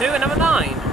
two and number nine.